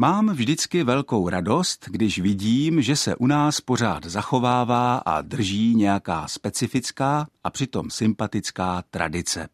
Mám vždycky velkou radost, když vidím, že se u nás pořád zachovává a drží nějaká specifická a přitom sympatická tradice.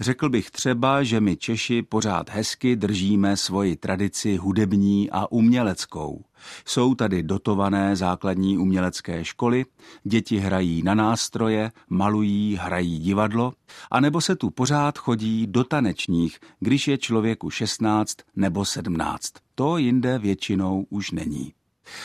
Řekl bych třeba, že my Češi pořád hezky držíme svoji tradici hudební a uměleckou. Jsou tady dotované základní umělecké školy, děti hrají na nástroje, malují, hrají divadlo, anebo se tu pořád chodí do tanečních, když je člověku 16 nebo 17. To jinde většinou už není.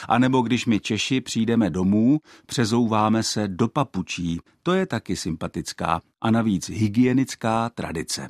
A nebo když my Češi přijdeme domů, přezouváme se do papučí, to je taky sympatická a navíc hygienická tradice.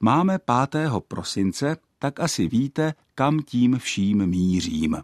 Máme 5. prosince, tak asi víte, kam tím vším mířím.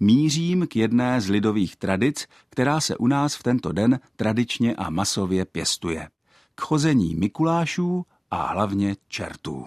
Mířím k jedné z lidových tradic, která se u nás v tento den tradičně a masově pěstuje. K chození Mikulášů a hlavně čertů.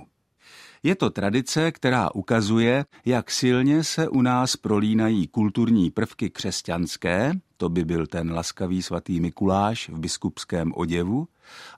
Je to tradice, která ukazuje, jak silně se u nás prolínají kulturní prvky křesťanské, to by byl ten laskavý svatý Mikuláš v biskupském oděvu,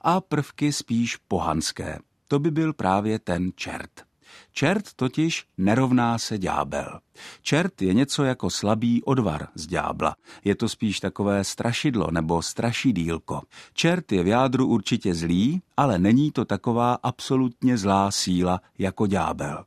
a prvky spíš pohanské, to by byl právě ten čert. Čert totiž nerovná se ďábel. Čert je něco jako slabý odvar z ďábla. Je to spíš takové strašidlo nebo strašidílko. Čert je v jádru určitě zlý, ale není to taková absolutně zlá síla jako ďábel.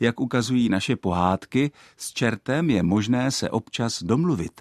Jak ukazují naše pohádky, s čertem je možné se občas domluvit.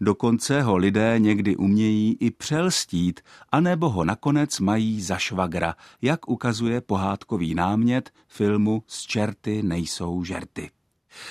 Dokonce ho lidé někdy umějí i přelstít, anebo ho nakonec mají za švagra, jak ukazuje pohádkový námět filmu Z čerty nejsou žerty.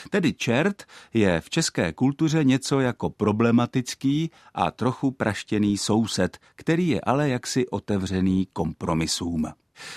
Tedy čert je v české kultuře něco jako problematický a trochu praštěný soused, který je ale jaksi otevřený kompromisům.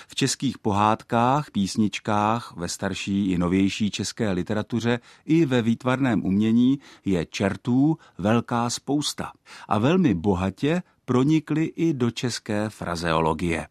V českých pohádkách, písničkách, ve starší i novější české literatuře i ve výtvarném umění je čertů velká spousta a velmi bohatě pronikly i do české frazeologie.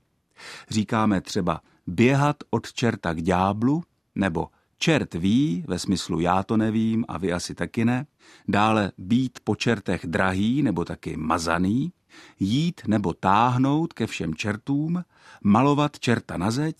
Říkáme třeba běhat od čerta k ďáblu nebo čert ví, ve smyslu já to nevím a vy asi taky ne, dále být po čertech drahý nebo taky mazaný, jít nebo táhnout ke všem čertům, malovat čerta na zeď,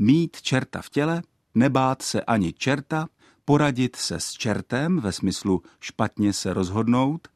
mít čerta v těle, nebát se ani čerta, poradit se s čertem ve smyslu špatně se rozhodnout,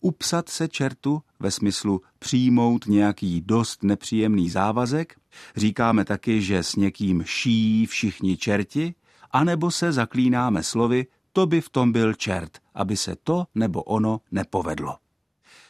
upsat se čertu ve smyslu přijmout nějaký dost nepříjemný závazek, říkáme taky, že s někým ší všichni čerti, anebo se zaklínáme slovy, to by v tom byl čert, aby se to nebo ono nepovedlo.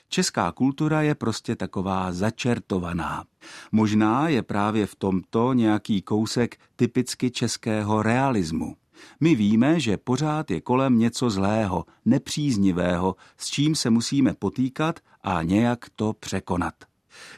Česká kultura je prostě taková začertovaná. Možná je právě v tomto nějaký kousek typicky českého realismu. My víme, že pořád je kolem něco zlého, nepříznivého, s čím se musíme potýkat a nějak to překonat.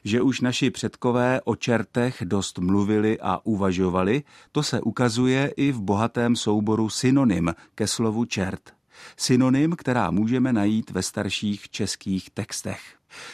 Že už naši předkové o čertech dost mluvili a uvažovali, to se ukazuje i v bohatém souboru synonym ke slovu čert synonym, která můžeme najít ve starších českých textech.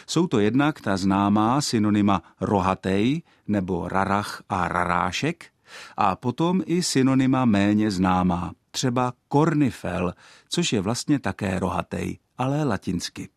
Jsou to jednak ta známá synonyma rohatej nebo rarach a rarášek a potom i synonyma méně známá, třeba kornifel, což je vlastně také rohatej, ale latinsky.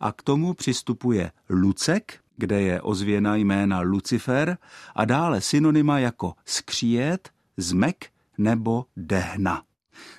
A k tomu přistupuje lucek, kde je ozvěna jména Lucifer a dále synonyma jako skříjet, zmek nebo dehna.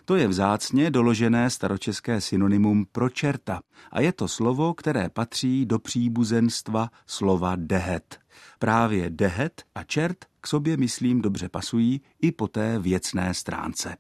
To je vzácně doložené staročeské synonymum pro čerta a je to slovo, které patří do příbuzenstva slova dehet. Právě dehet a čert k sobě, myslím, dobře pasují i po té věcné stránce.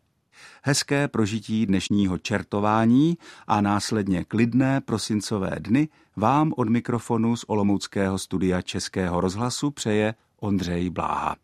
Hezké prožití dnešního čertování a následně klidné prosincové dny vám od mikrofonu z Olomouckého studia Českého rozhlasu přeje Ondřej Bláha.